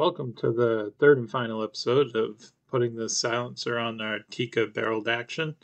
Welcome to the third and final episode of putting the silencer on our Tikka barreled action.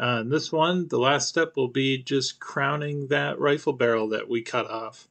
Uh, in this one, the last step will be just crowning that rifle barrel that we cut off.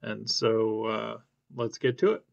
And so uh, let's get to it.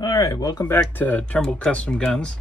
All right, welcome back to Turnbull Custom Guns.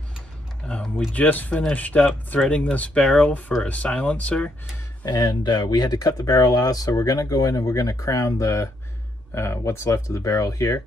Um, we just finished up threading this barrel for a silencer and uh, we had to cut the barrel off so we're going to go in and we're going to crown the uh, what's left of the barrel here.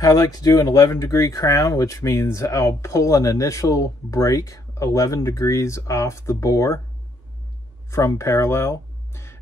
I like to do an 11 degree crown, which means I'll pull an initial break 11 degrees off the bore from parallel,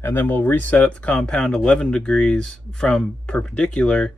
and then we'll reset up the compound 11 degrees from perpendicular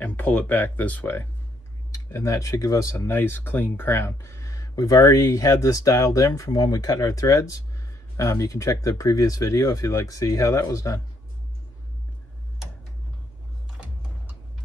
and pull it back this way. And that should give us a nice clean crown. We've already had this dialed in from when we cut our threads. Um, you can check the previous video if you'd like to see how that was done.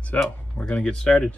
So we're going to get started.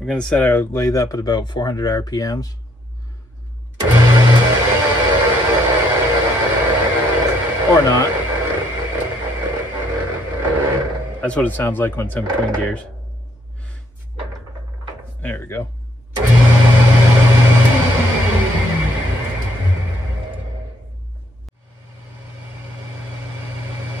We're going to set our lathe up at about 400 RPMs. Or not. That's what it sounds like when it's in between gears. There we go.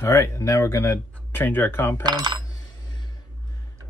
All right, and now we're gonna change our compound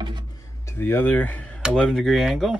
to the other 11 degree angle.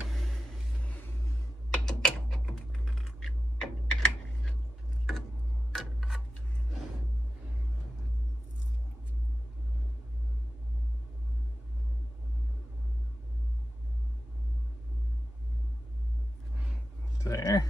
There.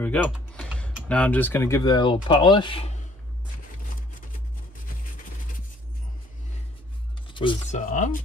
Here we go. Now I'm just going to give that a little polish. With some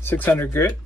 600 grit.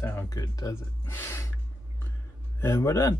Sound good, does it? And we're done.